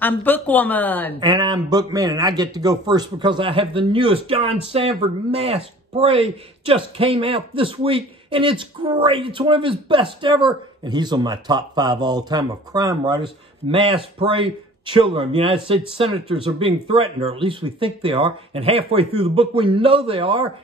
I'm Bookwoman. And I'm Bookman, and I get to go first because I have the newest John Sandford Masked Prey just came out this week, and it's great. It's one of his best ever, and he's on my top five all time of crime writers. Masked Prey, children of United States senators are being threatened, or at least we think they are, and halfway through the book we know they are.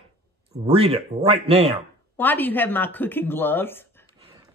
Read it right now. Why do you have my cooking gloves?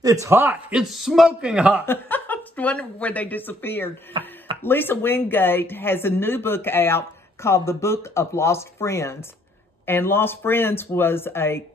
It's hot. It's smoking hot. I was wondering where they disappeared. Lisa Wingate has a new book out called The Book of Lost Friends. And Lost Friends was a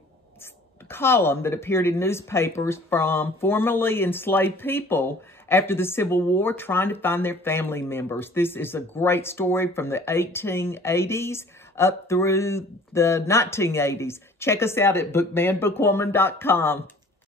column that appeared in newspapers from formerly enslaved people after the Civil War trying to find their family members. This is a great story from the 1880s up through the 1980s. Check us out at bookmanbookwoman.com.